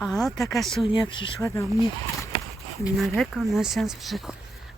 O, taka Sunia przyszła do mnie na rekonesans przed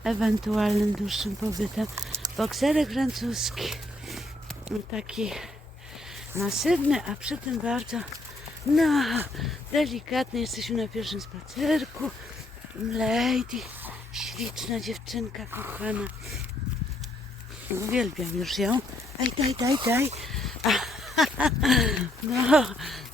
ewentualnym dłuższym pobytem. Bokserek francuski. Taki masywny, a przy tym bardzo no, delikatny. Jesteśmy na pierwszym spacerku. Lady, śliczna dziewczynka, kochana. Uwielbiam już ją. Ej, daj, daj, daj. No,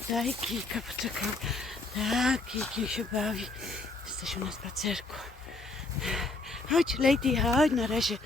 daj kilka, poczekaj. Tak, Kiki się bawi. Jesteśmy na spacerku. Chodź, Lady, chodź na razie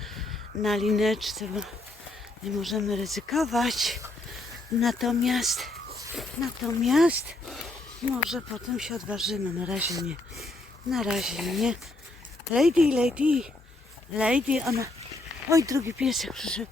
na lineczce, bo nie możemy ryzykować. Natomiast, natomiast, może potem się odważymy. Na razie nie. Na razie nie. Lady, lady, lady, ona... Oj, drugi piesek przyszedł.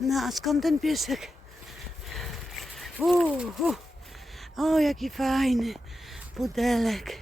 No, a skąd ten piesek? Uhu. O, jaki fajny pudelek.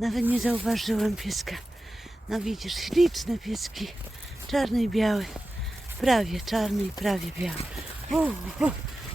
Nawet nie zauważyłem pieska. No widzisz, śliczne pieski. Czarny i biały. Prawie czarny i prawie biały. Uhu.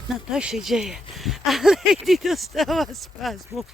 No to się dzieje. A Lady dostała spazmów.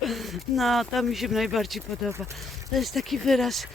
No, to mi się najbardziej podoba. To jest taki wyraz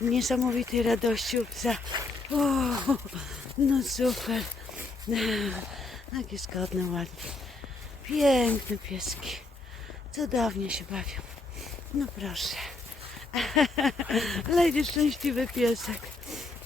niesamowitej radości u psa. Uhu. No super. Jakie skodne, ładnie. Piękne pieski. Cudownie się bawią. No proszę. Lady szczęśliwy piesek.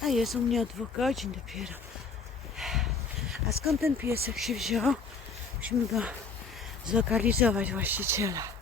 A jest u mnie od dwóch godzin dopiero. A skąd ten piesek się wziął? Musimy go zlokalizować właściciela.